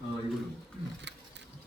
아 이거는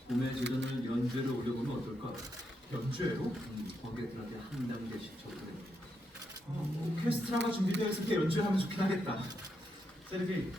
봄의 제전을 연주회로 올려보면 어떨까? 연주회로? 음, 관객들한테 한 단계씩 접근해. 어, 오케스트라가 준비되어 있을 때 연주하면 좋긴 하겠다. 세르비,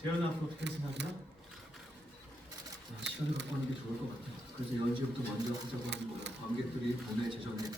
재현 앞으로 어떻게 생각하나? 아, 시간을 갖고 하는 게 좋을 것 같아. 그래서 연주부터 먼저 하자고 하는 거야. 관객들이 봄의 제전에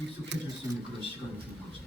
익숙해질 수 있는 그런 시간을 주는 거지.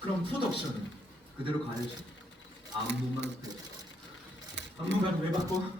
그럼 프로덕션은? 그대로 가야지. 안무만 돼. 안무가를 왜 바꿔?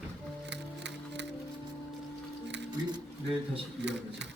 우리 내일 다시 이야기하자.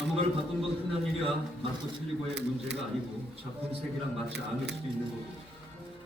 안무가를 바꾼 건 흔한 일이야. 맞고 틀리고의 문제가 아니고 작품 색이랑 맞지 않을 수도 있는 거고.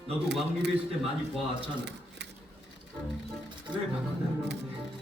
너도 왕립에 있을 때 많이 봐왔잖아. 왜 바꾼다는 건데?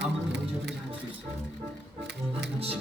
아무도 언제든지 할 수 있어. 하지만 지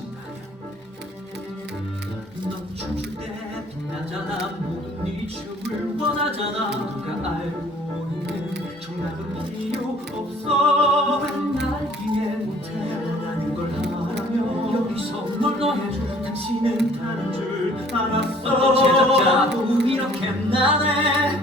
원하잖아. 누가 알고 있는 정답은 필요 없어. 날 이해 못해. 나는 걸 하라면 여기서 널 넣어줘. 당신은 다른 줄 알았어. 제작자도 이렇게 나네.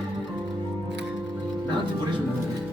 나한테 보내줬는데.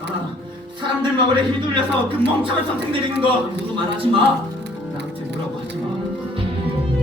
아, 사람들 마을에 휘둘려서 그 멍청한 선택 내리는 거! 함부로 말하지 마. 나한테 뭐라고 하지 마.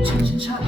정신 차려.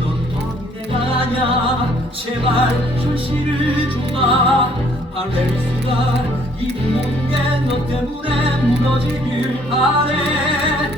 넌 어린애가 아냐. 제발 현실을 줘봐. 할렐루야. 이 모든 게 너 때문에 무너지길 바래.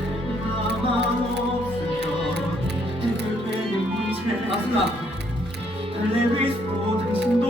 나만 없으면 해결되는 문제. 아스나. 할레위스도 당신도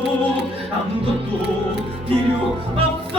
아무것도 필요 없어!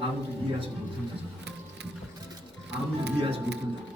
아무도 이해하지 못한다잖아. 아무도 이해하지 못한다.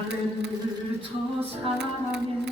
발레를 더 사랑해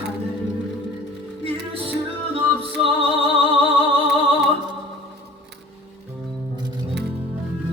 발레를 잃을 순 없어.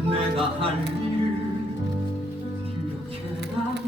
내가 할 일을 이렇게라도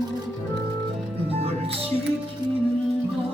널 지키는 거내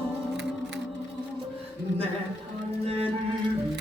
발레를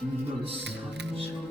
위해 널 상처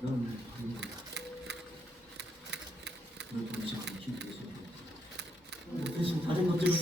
넌 아니야 넌 보지 않기 위해서 너 대신 다른 것들을